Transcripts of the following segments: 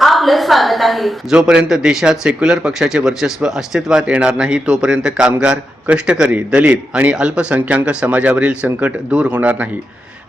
आपलं स्वागत आहे. जोपर्यंत देशात सेक्युलर पक्षाचे वर्चस्व अस्तित्वात येणार नाही तोपर्यंत कामगार कष्टकरी दलित आणि अल्पसंख्याक समाजावरील संकट दूर होणार नाही.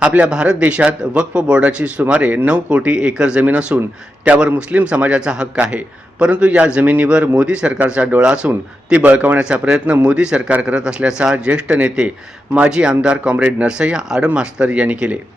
आपल्या भारत देशात वक्फ बोर्डाची सुमारे नऊ कोटी एकर जमीन असून त्यावर मुस्लिम समाजाचा हक्क आहे. परंतु या जमिनीवर मोदी सरकारचा डोळा असून ती बळकावण्याचा प्रयत्न मोदी सरकार करत असल्याचा ज्येष्ठ नेते माजी आमदार कॉम्रेड नरसय्या आडम मास्तर यांनी केले.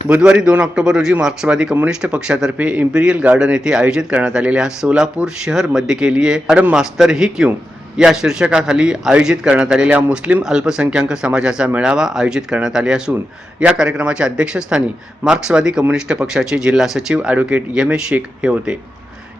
बुधवारी दोन ऑक्टोबर रोजी मार्क्सवादी कम्युनिस्ट पक्षातर्फे इम्पिरियल गार्डन येथे आयोजित करण्यात आलेल्या सोलापूर शहर मध्य के लिए अडम मास्तर ही क्यू? या शीर्षकाखाली आयोजित करण्यात आलेल्या मुस्लिम अल्पसंख्याक समाजाचा मेळावा आयोजित करण्यात आले असून या कार्यक्रमाच्या अध्यक्षस्थानी मार्क्सवादी कम्युनिस्ट पक्षाचे जिल्हा सचिव ॲडव्होकेट एम एस शेख हे होते.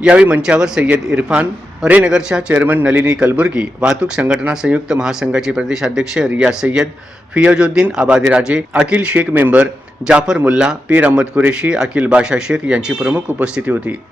यावेळी मंचावर सय्यद इरफान हरेनगरच्या चेअरमन नलिनी कलबुर्गी वाहतूक संघटना संयुक्त महासंघाचे प्रदेशाध्यक्ष रिया सय्यद फियाजुद्दीन आबादीराजे अखिल शेख मेंबर जाफर मुल्ला पीर अहमद कुरेशी अखिल बाशा शेख यांची प्रमुख उपस्थिती होती.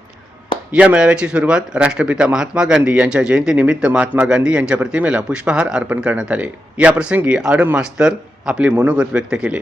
या मेळाव्याची सुरुवात राष्ट्रपिता महात्मा गांधी यांच्या जयंतीनिमित्त महात्मा गांधी यांच्या प्रतिमेला पुष्पहार अर्पण करण्यात आले. या प्रसंगी आडम मास्तर आपले मनोगत व्यक्त केले.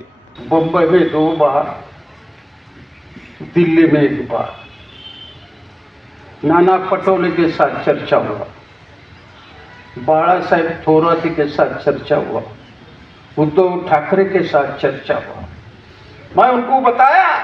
बंबई में दो बार दिल्ली में एक बार नाना पटोले के साथ चर्चा हुआ। बाला साहेब थोराती के साथ चर्चा हुआ। उद्धव ठाकरे के साथ चर्चा हुआ। मैं उनको बताया,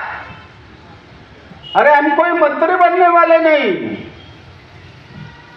अरे, हम कोई मंत्री बनने वाले नहीं।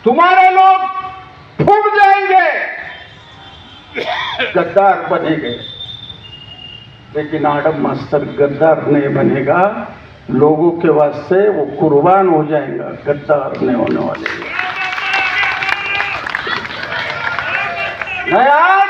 तुम्हारे लोग फूट जाएँगे। गद्दार बनेंगे। लेकिन आडम मास्टर गद्दार नहीं बनेगा। लोगों के वास्ते वो कुर्बान हो जाएगा, गद्दार नहीं होने वाले। नहीं आज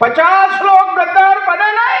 पचास लोग गद्दार बने नहीं।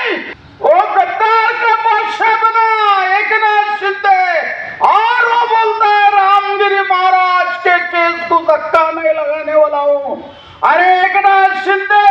धक्का नहीं लगाने वाला हूँ अरे एक नाथ शिंदे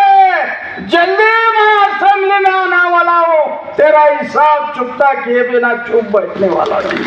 जल्दी मैं असेंबली में आने वाला हूँ तेरा हिसाब चुपता किए बिना चुप बैठने वाला नहीं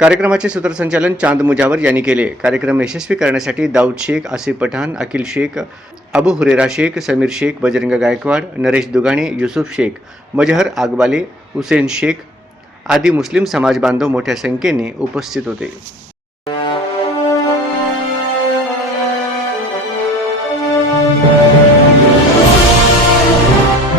कार्यक्रमाचे सूत्रसंचालन चांद मुजावर यांनी केले. कार्यक्रम यशस्वी करण्यासाठी दाऊद शेख आसिफ पठाण अखिल शेख अबू हुरेरा शेख समीर शेख बजरंग गायकवाड नरेश दुगाणे युसुफ शेख मजहर आगबाले हुसेन शेख आदी मुस्लिम समाज बांधव मोठ्या संख्येने उपस्थित होते.